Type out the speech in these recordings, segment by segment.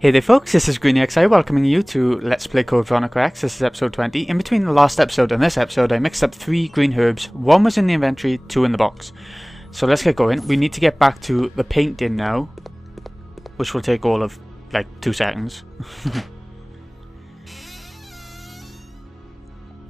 Hey there folks, this is GreenyXI welcoming you to Let's Play Code Veronica X, this is episode 20. In between the last episode and this episode I mixed up three green herbs, one was in the inventory, two in the box. So let's get going, we need to get back to the painting now, which will take all of like two seconds.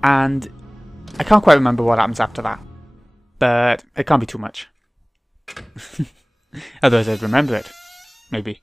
and I can't quite remember what happens after that, but it can't be too much. Otherwise I'd remember it, maybe.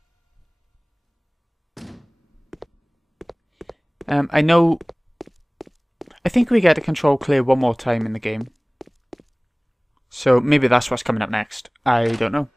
Um, I know... I think we get a control Claire one more time in the game. So maybe that's what's coming up next. I don't know.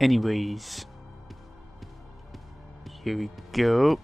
Anyways. Here we go.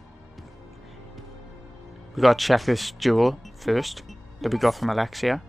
We gotta check this jewel first that we got from Alexia.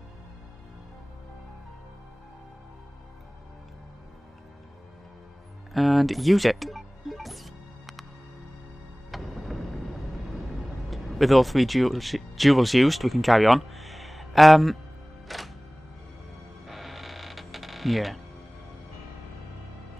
And use it. With all three jewels, used, we can carry on. Um, yeah.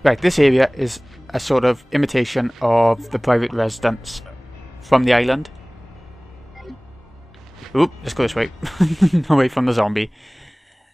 Right, this area is a sort of imitation of the private residence from the island. Oop, let's go this way. Away from the zombie.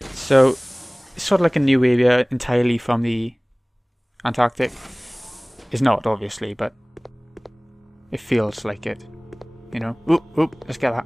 So, it's sort of like a new area entirely from the Antarctic is not, obviously, but it feels like it. You know? Oop, oop, let's get that.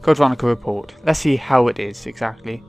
Code Veronica report. Let's see how it is exactly.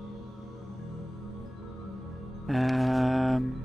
Um,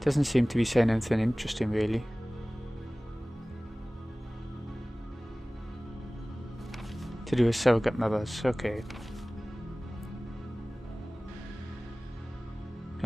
doesn't seem to be saying anything interesting, really. To do with surrogate mothers, okay.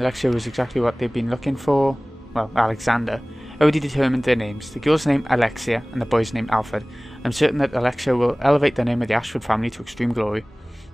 Alexia was exactly what they'd been looking for. Well, Alexander. Already determined their names. The girl's name Alexia and the boy's name Alfred. I'm certain that Alexia will elevate the name of the Ashford family to extreme glory.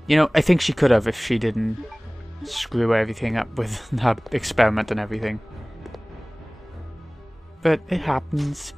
You know, I think she could have if she didn't screw everything up with that experiment and everything. But it happens.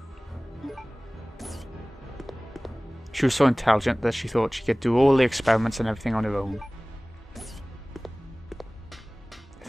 She was so intelligent that she thought she could do all the experiments and everything on her own.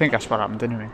Think that's what happened anyway.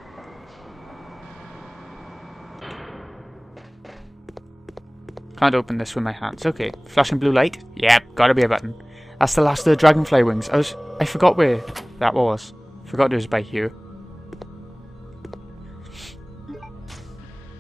Can't open this with my hands. Okay, flashing blue light. Yep, gotta be a button. That's the last of the dragonfly wings. I was, I forgot where that was. Forgot it was by here.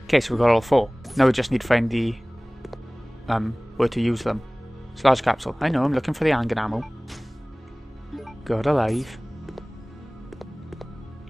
Okay, so we got all four. Now we just need to find the, um, where to use them. It's large capsule. I know, I'm looking for the handgun ammo. God alive.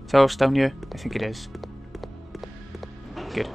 So it's down here? I think it is. Good.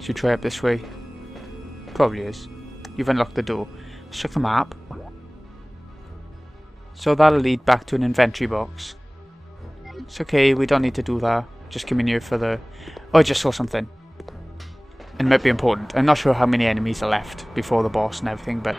Should try up this way. Probably is. You've unlocked the door. Let's check the map. So that'll lead back to an inventory box. It's okay, we don't need to do that. Just come in here for the... Oh, I just saw something. It might be important. I'm not sure how many enemies are left before the boss and everything, but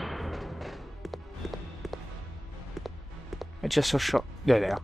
I just so shot. There they are.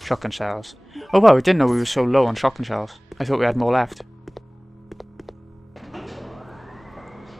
Shotgun shells. Oh wow, I didn't know we were so low on shotgun shells. I thought we had more left.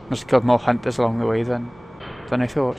Must have killed more hunters along the way than, than I thought.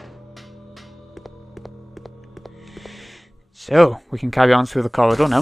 So, we can carry on through the corridor now.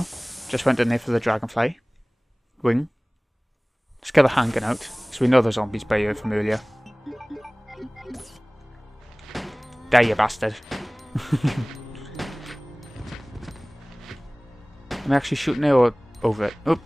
Just went in there for the dragonfly. Wing. Let's get the handgun out, because we know the zombies by here from earlier. Die, you bastard. I'm actually shooting it or over it. Oh.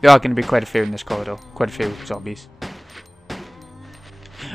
There are going to be quite a few in this corridor. Quite a few zombies.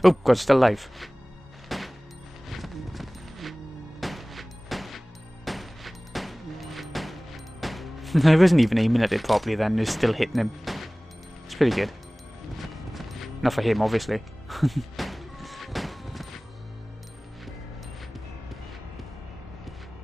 Oh, God, still alive. I wasn't even aiming at it properly then, it was still hitting him. It's pretty good. Not for him, obviously.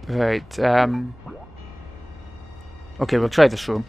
right, um... Okay, we'll try this room.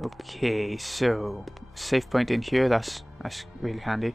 Okay, so safe point in here, that's that's really handy.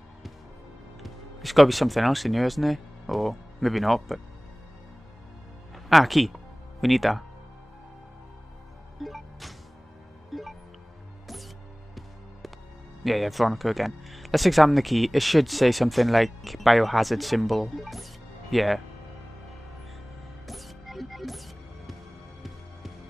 There's gotta be something else in here, isn't there? Or maybe not, but Ah, key. We need that. Yeah, yeah, Veronica again. Let's examine the key. It should say something like biohazard symbol. Yeah.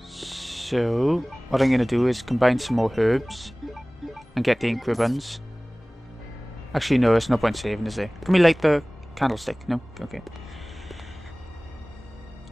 So, what I'm going to do is combine some more herbs and get the ink ribbons. Actually, no, it's no point saving, is there? Can we light the candlestick? No? Okay.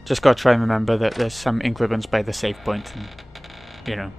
Just gotta try and remember that there's some ink ribbons by the save point and, you know,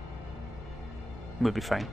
we'll be fine.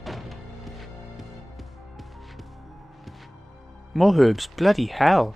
More herbs. Bloody hell.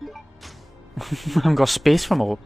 I haven't got space for more.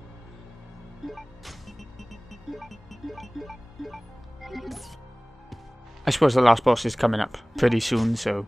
I suppose the last boss is coming up pretty soon, so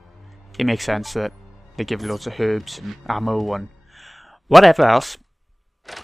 it makes sense that they give loads of herbs and ammo and whatever else. And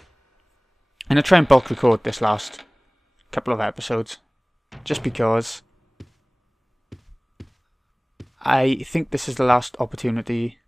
I'm going to try and bulk record this last couple of episodes, just because I think this is the last opportunity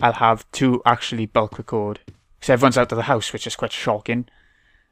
I'll have to actually bulk record. Because everyone's out of the house, which is quite shocking.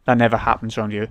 That never happens around here.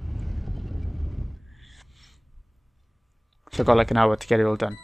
So I've got like an hour to get it all done.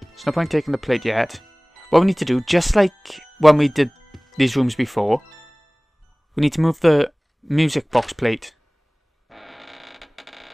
There's no point taking the plate yet. What we need to do, just like when we did these rooms before, we need to move the music box plate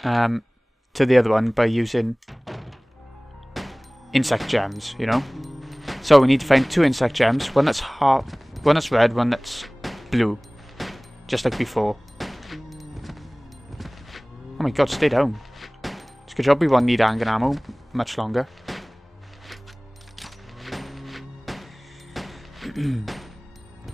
um, to the other one by using insect gems, you know? So we need to find two insect gems, one that's hot, one that's red, one that's blue. Just like before. Oh my god, stay down. It's a good job we won't need handgun ammo much longer.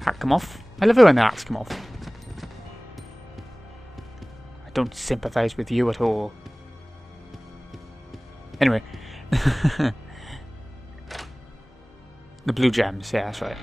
Hat come off. I love it when the hats come off. I don't sympathise with you at all. Anyway. the blue gems, yeah, that's right.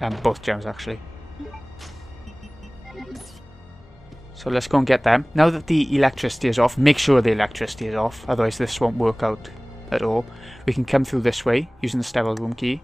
And both gems, actually. So let's go and get them. Now that the electricity is off, make sure the electricity is off, otherwise this won't work out at all. We can come through this way, using the sterile room key.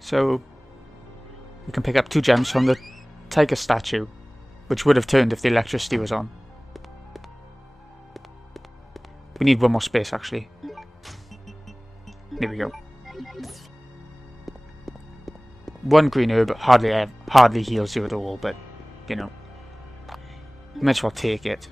So, we can pick up two gems from the tiger statue, which would have turned if the electricity was on. We need one more space, actually. There we go one green herb hardly hardly heals you at all, but you know, you might as well take it.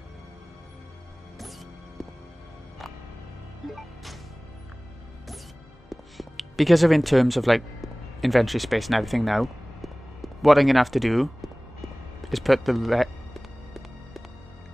Because of in terms of like inventory space and everything now, what I'm gonna have to do is put the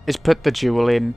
is put the jewel in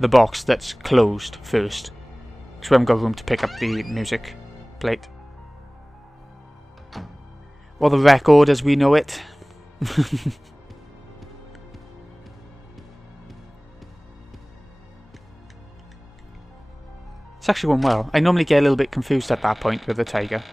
the box that's closed first, because we haven't got room to pick up the music plate. Or the record as we know it. It's actually going well. I normally get a little bit confused at that point with the Tiger.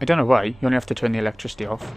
I don't know why, you only have to turn the electricity off.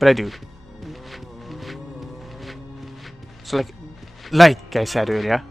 But I do. So like, like I said earlier,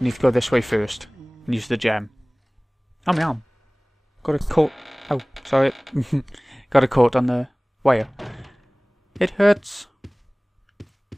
need to go this way first and use the gem. Oh, my arm. Got a coat. Oh, sorry. Got a coat on the wire. It hurts.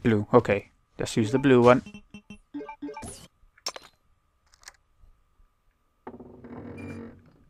Blue. Okay. Let's use the blue one.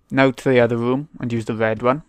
Now to the other room and use the red one.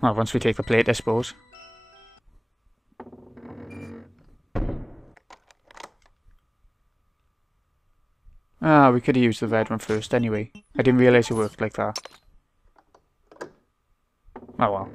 Well, once we take the plate, I suppose. Ah, we could have used the red one first anyway. I didn't realise it worked like that. Oh well.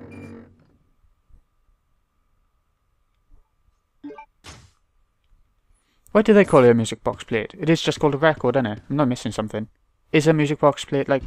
Why do they call it a music box plate? It is just called a record, isn't it? I'm not missing something. Is a music box plate like...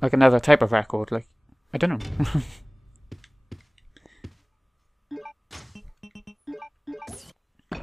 Like another type of record? Like, I don't know.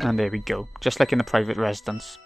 And there we go, just like in the private residence.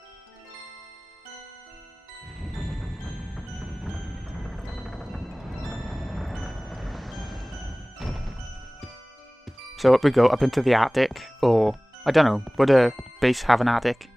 So up we go, up into the attic, or, I don't know, would a base have an attic?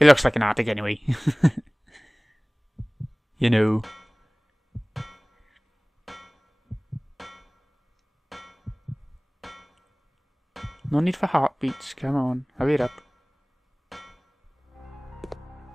It looks like an attic anyway. you know. No need for heartbeats, come on, hurry it up.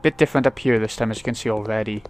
Bit different up here this time as you can see already.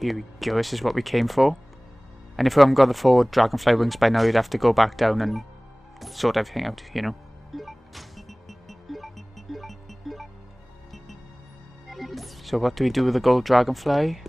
Here we go, this is what we came for. And if we haven't got the four dragonfly wings by now, you'd have to go back down and sort everything out, you know. So what do we do with the gold dragonfly?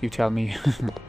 You tell me.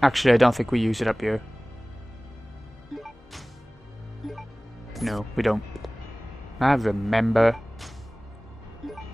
Actually, I don't think we use it up here. No, we don't. I remember.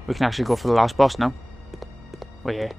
We can actually go for the last boss now. Oh yeah.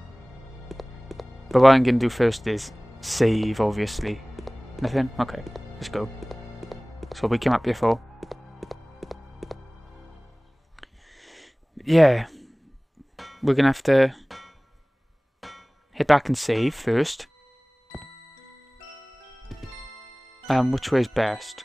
But what I'm going to do first is save, obviously. Nothing? Okay, let's go. So we came up here for. Yeah. We're going to have to hit back and save first. Um, which way is best?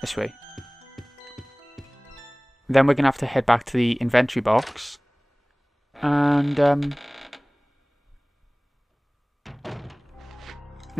This way. Then we're going to have to head back to the inventory box. And, um...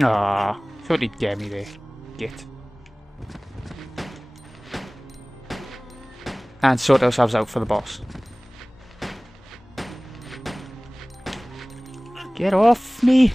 Ah, thought he'd get me there. Get. And sort ourselves out for the boss. Get off me!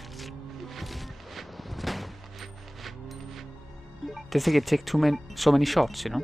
Think it take too many, so many shots, you know?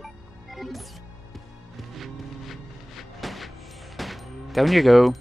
Down you go.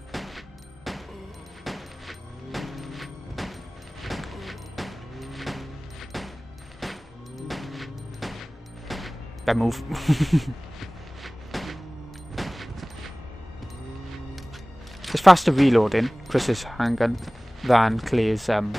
That move. it's faster reloading, Chris's handgun, than Claire's, um...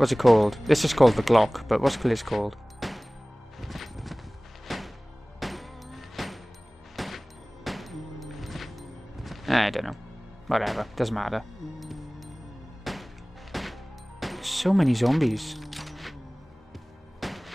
What's it called? This is called the Glock, but what's Claire's called? Eh, I don't know. Whatever. Doesn't matter. So many zombies.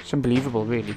It's unbelievable, really.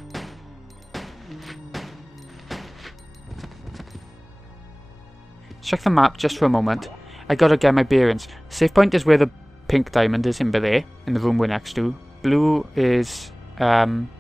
Check the map just for a moment. I gotta get my bearings. Safe point is where the pink diamond is in there, in the room we're next to. Blue is um,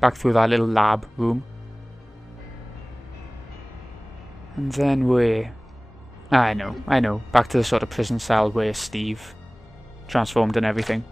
back through that little lab room. And then we... I know, I know. Back to the sort of prison cell where Steve transformed and everything.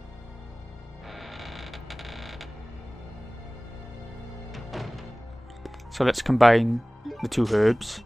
So let's combine the two herbs.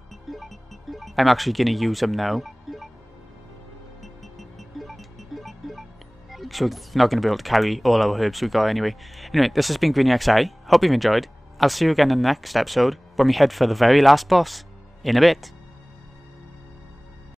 I'm actually going to use them now. So we're not going to be able to carry all our herbs we got anyway. Anyway, this has been Greeny XI. Hope you've enjoyed. I'll see you again in the next episode when we head for the very last boss. In a bit.